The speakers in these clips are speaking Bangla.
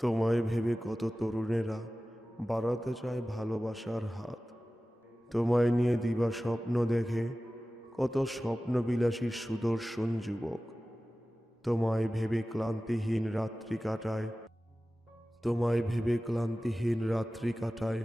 তোমায় ভেবে কত তরুণেরা বাড়াতে চায় ভালোবাসার হাত। তোমায় নিয়ে দিবা স্বপ্ন দেখে কত স্বপ্নবিলাসী সুদর্শন যুবক। তোমায় ভেবে ক্লান্তিহীন রাত্রি কাটায়, তোমায় ভেবে ক্লান্তিহীন রাত্রি কাটায়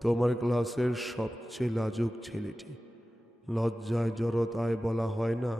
তোমার ক্লাসের সবচেয়ে লাজুক ছেলেটি। লজ্জায় জড়তায় বলা হয় না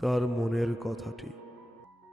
তার মনের কথাটি।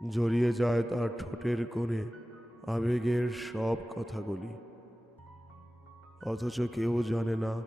জড়িয়ে যায় তার ঠোঁটের কোণে আবেগের সব কথাগুলি। অথচ কেউ জানে না,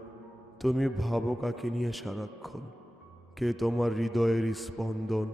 তুমি ভাবো কাকে নিয়ে সারাক্ষণ, কে তোমার হৃদয়ের স্পন্দন,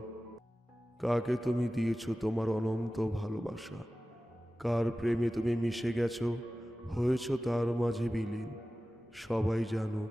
কাকে তুমি দিয়েছ তোমার অনন্ত ভালোবাসা, কার প্রেমে তুমি মিশে গেছো, হয়েছ তার মাঝে বিলীন। সবাই জানুক,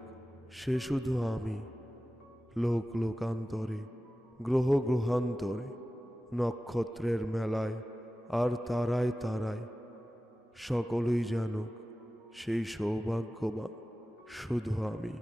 সে শুধু আমি, লোক লোকান্তরে, গ্রহ গ্রহান্তরে, নক্ষত্রের মেলায় আর তারায় তারায় সকলেই জানুক সেই সৌভাগ্যবান। শুধু আমি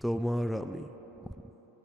তোমার আমি।